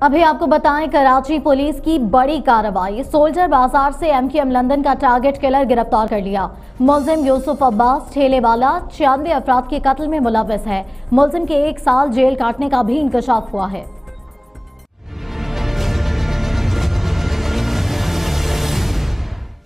ابھی آپ کو بتائیں کراچی پولیس کی بڑی کارروائی۔ سولجر بازار سے ایم کیو ایم لندن کا ٹارگٹ کلر گرفتار کر لیا۔ ملزم یوسف عباس ٹھیلے والا چھیانوے افراد کے قتل میں ملوث ہے۔ ملزم کے ایک سال جیل کاٹنے کا بھی انکشاف ہوا ہے۔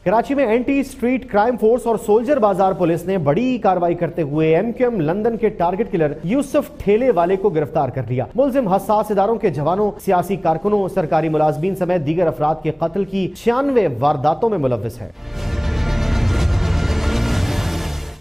کراچی میں اینٹی سٹریٹ کرائم فورس اور سولجر بازار پولیس نے بڑی کاروائی کرتے ہوئے ایم کیو ایم لندن کے ٹارگٹ کلر یوسف ٹھیلے والے کو گرفتار کر لیا۔ ملزم حساس اداروں کے جوانوں، سیاسی کارکنوں، سرکاری ملازمین سمیت دیگر افراد کے قتل کی چھیانوے وارداتوں میں ملوث ہے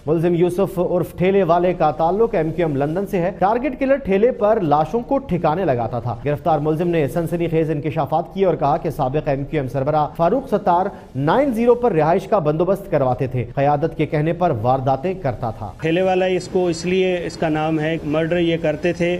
ملزم یوسف عرف ٹھیلے والے کا تعلق ایم کیو ایم لندن سے ہے۔ ٹارگٹ کلر ٹھیلے پر لاشوں کو ٹھکانے لگاتا تھا۔ گرفتار ملزم نے سنسنی خیز انکشافات کیے اور کہا کہ سابق ایم کیو ایم سربراہ فاروق ستار نائن زیرو پر رہائش کا بندوبست کرواتے تھے۔ قیادت کے کہنے پر وارداتیں کرتا تھا۔ ٹھیلے والا اس کو اس لیے اس کا نام ہے، مرڈر یہ کرتے تھے،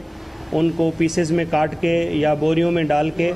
ان کو پیسز میں کاٹ کے یا بوریوں میں ڈال کے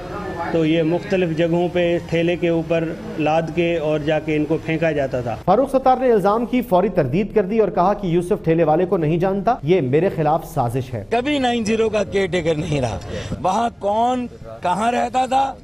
تو یہ مختلف جگہوں پہ ٹھیلے کے اوپر لاد کے اور جا کے ان کو پھینکا جاتا تھا۔ فاروق ستار نے الزام کی فوری تردید کر دی اور کہا کہ یوسف ٹھیلے والے کو نہیں جانتا یہ میرے خلاف سازش ہے۔ کبھی نائن زیرو کا کیئر ٹیکر نہیں رہا۔ وہاں کون کہاں رہتا تھا؟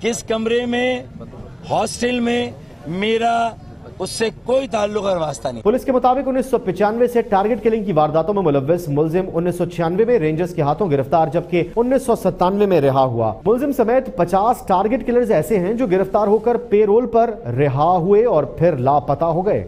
کس کمرے میں؟ ہاسٹل میں؟ میرا اس سے کوئی تعلق اور واسطہ نہیں۔ پولیس کے مطابق انیس سو پچانوے سے ٹارگٹ کلنگ کی وارداتوں میں ملوث، ملزم انیس سو چھیانوے میں رینجرز کے ہاتھوں گرفتار، جبکہ انیس سو ستانوے میں رہا ہوا۔ ملزم سمیت پچاس ٹارگٹ کلرز ایسے ہیں جو گرفتار ہو کر پے رول پر رہا ہوئے اور پھر لاپتہ ہو گئے۔